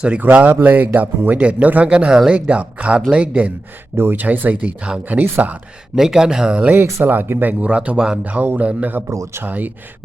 สวัสดีครับ เลขดับหวยเด็ดแนวทางการหาเลขดับคัดเลขเด่น โดยใช้สถิติทางคณิตศาสตร์ ในการหาเลขสลากกินแบ่งรัฐบาลเท่านั้นนะครับ โปรดใช้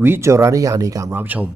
วิจารณญาณในการรับชม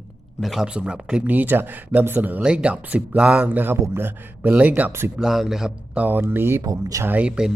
นะครับสำหรับคลิปนี้จะนำเสนอเลขดับ 10 ล่างนะครับผมนะเป็นเลขดับ 10 ล่างนะครับ ตอนนี้ผมใช้เป็น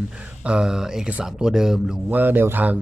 อเอกสารตัวเดิม หรือว่าแนวทาง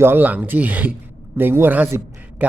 ย้อนหลังที่ในงวด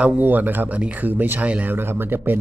9 งวดนะครับ อันนี้คือไม่ใช่แล้วนะครับ มันจะเป็น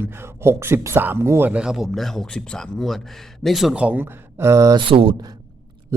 63 งวดนะครับผมนะ 63 งวด ในส่วนของออสูตร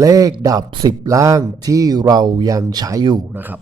เลขดับ 10 ล่างที่เรายังใช้อยู่นะครับ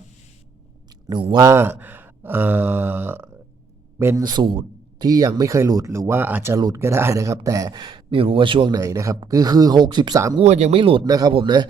หรือว่าเเป็นสูตรที่ยังไม่เคยหลุดหรือว่าอาจจะหลุดก็ได้นะครับ แต่ไม่รู้ว่าช่วงไหนนะครับ คือคือ 63 งวดยังไม่หลุดนะครับผมนะ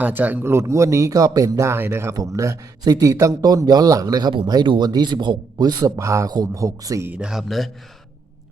อาจจะหลุดงวดนี้ก็เป็นได้นะครับผมนะสถิติตั้งต้นย้อนหลังนะครับ ผมให้ดูวันที่ 16 พฤษภาคม 64 นะครับนะ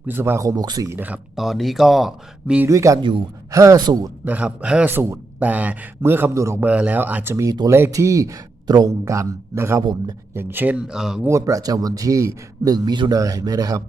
พฤษภาคม 64 นะครับ ตอนนี้ก็มีด้วยกันอยู่ 5 สูตรนะครับ 5 สูตร แต่เมื่อคำนวณออกมาแล้วอาจจะมีตัวเลขที่ตรงกันนะครับผม อย่างเช่นงวดประจำวันที่ 1 มิถุนาเห็นไหมนะครับ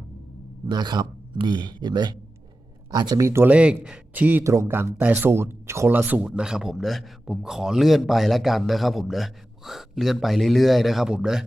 นะครับ นี่ เห็นไหม อาจจะมีตัวเลขที่ตรงกันแต่สูตรคนละสูตรนะครับผมนะ ผมขอเลื่อนไปแล้วกันนะครับผมนะ เลื่อนไปเรื่อยๆนะครับผมนะ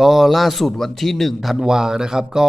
ก็ล่าสุดวันที่1ธันวานะครับ ก็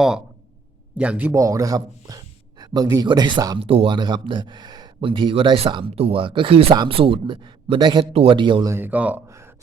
อย่างที่บอกนะครับ บางทีก็ได้ 3 ตัวนะครับนะบางทีก็ได้ 3 ตัว ก็คือ 3 สูตร มันได้แค่ตัวเดียวเลยก็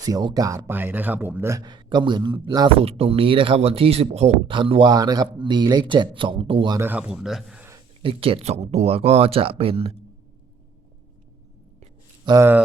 เสียโอกาสไปนะครับผมนะ ก็เหมือนล่าสุดตรงนี้นะครับ วันที่ 16ธันวานะครับมีเลข 7 2 ตัวนะครับผมนะ เลข7 2ตัวก็จะเป็นเอ่อ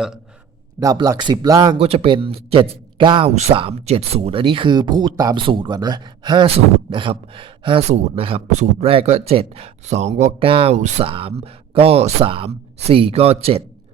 ดับหลัก10ล่างก็จะเป็น7 9 3 7 0อันนี้คือพูดตามสูตรก่อนนะ5สูตรนะครับ5สูตรนะครับ สูตรแรกก็7 2ก็9 3ก็3 4ก็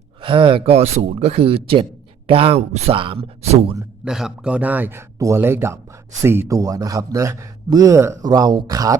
7 5ก็0ก็คือ7 9 3 0 นะครับ ก็ได้ตัวเลขดับ 4 ตัวนะครับนะ เมื่อเราคัด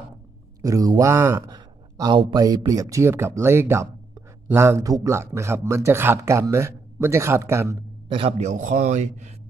หรือว่า เอาไปเปรียบเทียบกับเลขดับล่างทุกหลักนะครับ มันจะขาดกันนะ มันจะขาดกันนะครับ เดี๋ยวค่อย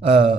เอ่อ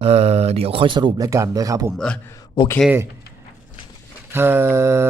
เอ่อเดี๋ยวค่อยสรุปแล้วกันนะครับผมอะโอเค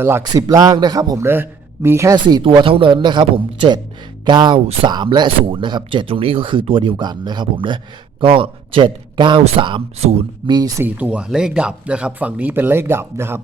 หลัก 10 ล่างนะครับผมนะ มีแค่ 4 ตัวเท่านั้นนะครับผม 7 9 3 และ 0 นะครับ 7 ตรงนี้ก็คือตัวเดียวกันนะครับผมนะ ก็ 7 9 3 0 มี 4 ตัวเลขดับนะครับ ฝั่งนี้เป็นเลขดับนะครับ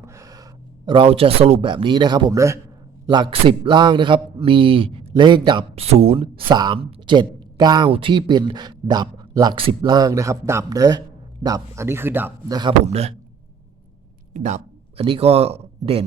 เราจะสรุปแบบนี้นะครับผมนะ หลัก 10 ล่างนะครับ มีเลขดับ 0 3 7 9 ที่เป็นดับหลัก 10 ล่างนะครับ ดับนะ ดับอันนี้คือดับนะครับผมนะ ดับอันนี้ก็เด่น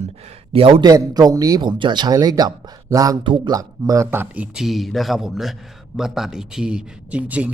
เดี๋ยวเด่นตรงนี้ผมจะใช้เลขดับล่างทุกหลักมาตัดอีกทีนะครับผมนะ มาตัดอีกทีจริง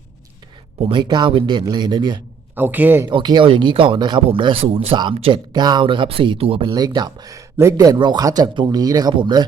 ๆ ผมให้ 9 เป็นเด่นเลยนะเนี่ย โอเค โอเค เอาอย่างนี้ก่อนนะครับผมนะ 0 3 7 9 นะครับ 4 ตัวเป็นเลขดับ เลขเด่นเราคัดจากตรงนี้นะครับผมนะ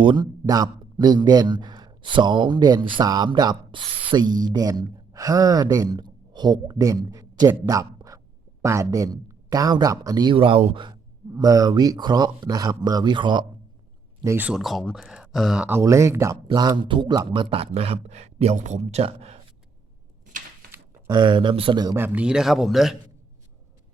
0 ดับ 1 เด่น 2 เด่น 3 ดับ 4 เด่น 5 เด่น 6 เด่น 7 ดับ 8 เด่น 9 ดับ อันนี้เรามาวิเคราะห์นะครับ มาวิเคราะห์ในส่วนของเอ่อเอาเลขดับล่างทุกหลักมาตัดนะครับ เดี๋ยวผมจะ เอ่อนำเสนอแบบนี้นะครับผมนะ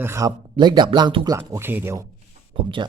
นะครับ เลขดับล่างทุกหลักโอเคเดี๋ยว ผมจะ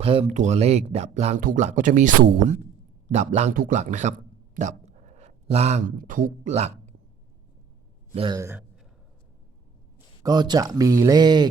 เพิ่มตัวเลขดับล่างทุกหลักก็จะมีศูนย์ดับล่างทุกหลักนะครับ ดับล่างทุกหลักนะก็จะมีเลข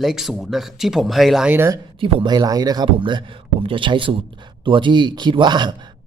เลขศูนย์นะที่ผมไฮไลท์นะ ที่ผมไฮไลท์นะครับผมนะผมจะใช้สูตรตัวที่คิดว่า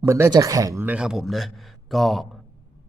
มันน่าจะแข็งนะครับผมนะ ก็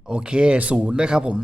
โอเคศูนย์นะครับผม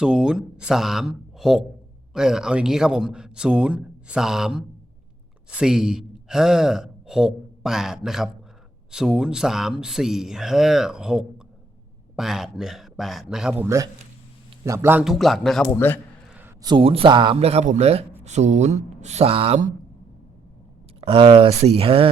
ศูนย์สามหกเออเอาอย่างนี้ครับผมศูนย์สามสี่ห้าหกแปดนะครับศูนย์สามสี่ห้าหกแปดเนี่ยแปดนะครับผมนะหลับล่างทุกหลักนะครับผมนะศูนย์สามนะครับผมนะศูนย์สามเอ่อสี่ห้า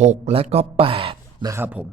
หกและก็แปดนะครับผม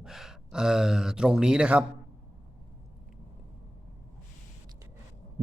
อ่อตรงนี้นะครับ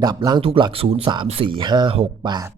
ดับล่างทุกหลักศูนย์สามสี่ห้าหกแปด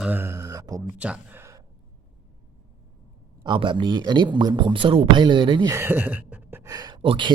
อ่าผมจะเอาแบบนี้ อันนี้เหมือนผมสรุปให้เลยนะเนี่ย โอเค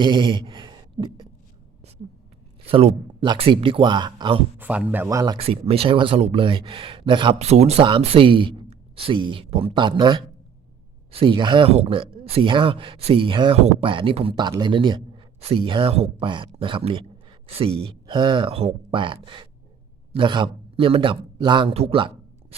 สรุปหลักสิบดีกว่า เอาฟันแบบว่าหลักสิบไม่ใช่ว่าสรุปเลยนะครับศูนย์สามสี่สี่ผมตัดนะสี่กับห้าหกเนี่ยสี่ห้าสี่ห้าหกแปดนี่ผมตัดเลยนะเนี่ยสี่ห้าหกแปดนะครับนี่สี่ห้าหกแปด นะครับเนี่ยมันดับล่างทุกหลัก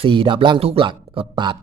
สี่ดับล่างทุกหลักก็ตัด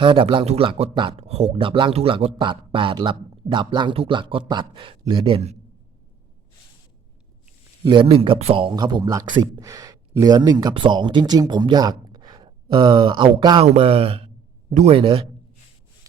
ห้าดับล่างทุกหลักก็ตัดหกดับล่างทุกหลักก็ตัดแปดดับดับล่างทุกหลักก็ตัด เหลือเด่น เหลือหนึ่งกับสองครับผมหลักสิบเหลือหนึ่งกับสองจริง ๆ ผมอยากเอ่อเอาเก้ามาด้วยนะ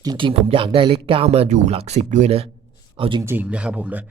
จริง ๆ ผมอยากได้เลขเก้ามาอยู่หลักสิบด้วยนะ เอาจริง ๆ นะครับผมนะ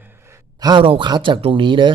ถ้าเราคัดจากตรงนี้นะ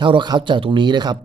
ถ้าเราคัดจากตรงนี้นะครับ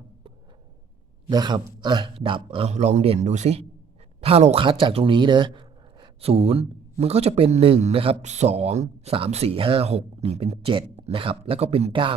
นะครับ อะ ดับ เอาลองเด่นดูสิ ถ้าเราคัดจากตรงนี้นะศูนย์มันก็จะเป็นหนึ่งนะครับสองสามสี่ห้าหกนี่เป็นเจ็ดนะครับ แล้วก็เป็นเก้า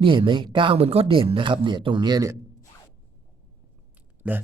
นี่เห็นไหมเก้ามันก็เด่นนะครับ เนี่ย ตรงเนี้ยเนี่ย นะ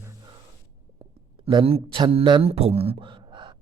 นั้นฉะนั้นผม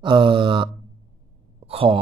เอ่อขอ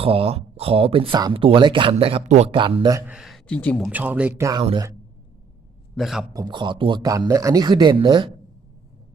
ขอ ขอเป็นสามตัวแล้วกันนะครับ ตัวกันนะ จริง ๆ ผมชอบเลขเก้านะ นะครับ ผมขอตัวกันนะ อันนี้คือเด่นนะ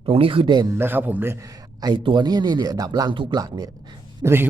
ตรงนี้คือเด่นนะครับ ผมเนี่ย ไอตัวนี้เนี่ยเนี่ยดับล่างทุกหลักเนี่ย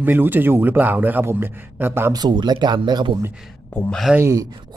ไม่รู้จะอยู่หรือเปล่านะครับ ผมเนี่ยนะตามสูตรแล้วกันนะครับ ผมเนี่ยผมให้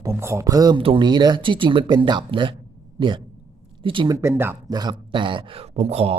ผมขอเพิ่มตรงนี้นะ ที่จริงมันเป็นดับนะ เนี่ย ที่จริงมันเป็นดับนะครับ แต่ผมขอ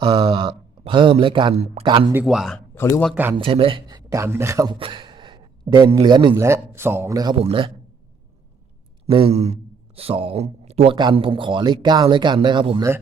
เออเพิ่มและกัน กันดีกว่า เขาเรียกว่ากันใช่ไหม กันนะครับ เด่นเหลือหนึ่งและสองนะครับ ผมนะหนึ่ง สองตัวกันผมขอเลขเก้าแล้วกันนะครับผมนะ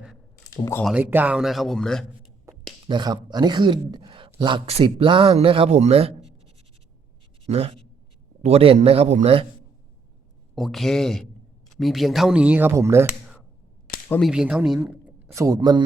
ผมขอเลขเก้านะครับผมนะนะครับ อันนี้คือหลักสิบล่างนะครับผมนะนะตัวเด่นนะครับผมนะ โอเค มีเพียงเท่านี้ครับผมนะก็มีเพียงเท่านี้สูตรมัน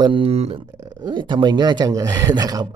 มันทำไมง่ายจังนะครับ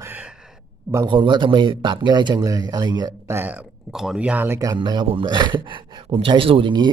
บางคนว่าทำไมตัดง่ายจังเลยอะไรเงี้ยแต่ ขออนุญาตแล้วกันนะครับผมนะผมใช้สูตรอย่างนี้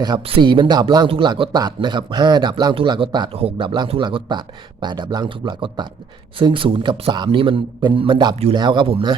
นะครับสี่มันดับล่างทุกหลักก็ตัดนะครับห้าดับล่างทุกหลักก็ตัดหกดับล่างทุกหลักก็ตัดแปดดับล่างทุกหลักก็ตัด ซึ่งศูนย์กับสามนี้มันเป็นมันดับอยู่แล้วครับผมนะ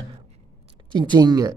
จริงๆอะ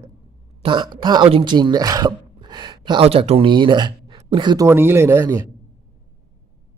ถ้าถ้าเอาจริง ๆ นะครับ ถ้าเอาจากตรงนี้นะ มันคือตัวนี้เลยนะเนี่ย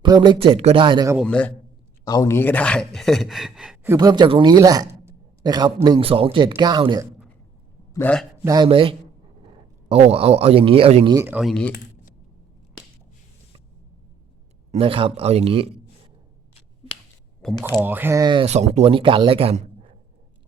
เพิ่มเลขเจ็ดก็ได้นะครับผมนะ เอาอย่างนี้ก็ได้ คือเพิ่มจากตรงนี้แหละนะครับหนึ่งสองเจ็ดเก้าเนี่ย นะ ได้ไหมโอ้เอาเอาอย่างนี้ เอาอย่างนี้ เอาอย่างนี้ นะครับ เอาอย่างนี้ ผมขอแค่สองตัวนี้กันแล้วกัน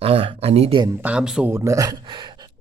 อะอันนี้เด่นตามสูตรนะ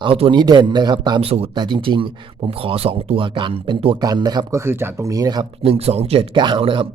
เอาตัวนี้เด่นนะครับ ตามสูตรแต่จริง ๆ ผมขอสองตัวกัน เป็นตัวกันนะครับ ก็คือจากตรงนี้นะครับหนึ่งสองเจ็ดเก้านะครับ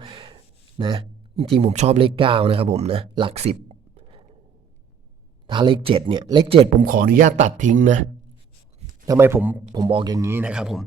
นะจริงๆผมชอบเลขเก้านะครับผมนะ หลักสิบ ถ้าเลขเจ็ดเนี่ยเลขเจ็ดผมขออนุญาตตัดทิ้งนะทำไมผมผมบอกอย่างนี้นะครับผม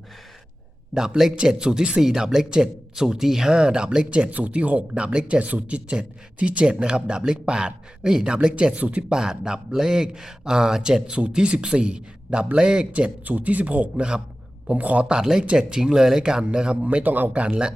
ดับเลขเจ็ดสูตรที่สี่ดับเลขเจ็ดสูตรที่ห้าดับเลขเจ็ดสูตรที่หกดับเลขเจ็ดสูตรที่เจ็ดที่เจ็ดนะครับ ดับเลขแปดเอ้ยดับเลขเจ็ดสูตรที่แปดดับเลขอ่าเจ็ดสูตรที่สิบสี่ดับเลขเจ็ดสูตรที่สิบหกนะครับ ผมขอตัดเลขเจ็ดทิ้งเลยแล้วกันนะครับ ไม่ต้องเอากันละ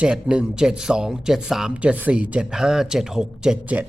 เจ็ดหนึ่งเจ็ดสองเจ็ดสามเจ็ดสี่เจ็ดห้าเจ็ดหกเจ็ดเจ็ด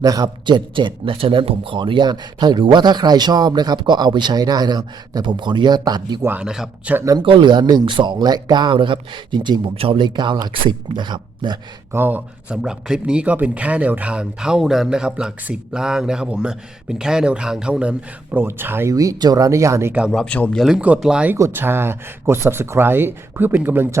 นะครับ77นะฉะนั้นผมขออนุญาตถ้าหรือว่าถ้าใครชอบนะครับก็เอาไปใช้ได้นะครับ แต่ผมขออนุญาตตัดดีกว่านะครับ ฉะนั้นก็เหลือ 1 2 และ 9 นะครับ จริง ๆ ผมชอบเลข 9 หลัก 10 นะครับนะก็สำหรับคลิปนี้ก็เป็นแค่แนวทางเท่านั้นนะครับ หลัก 10 ล่างนะครับผมนะเป็นแค่แนวทางเท่านั้น โปรดใช้วิจารณญาณในการรับชม อย่าลืมกดไลค์กดแชร์กด Subscribe เพื่อเป็นกำลังใจ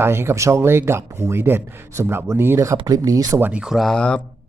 ให้กับช่องเลขดับหวยเด็ดสำหรับวันนี้นะครับ คลิปนี้สวัสดีครับ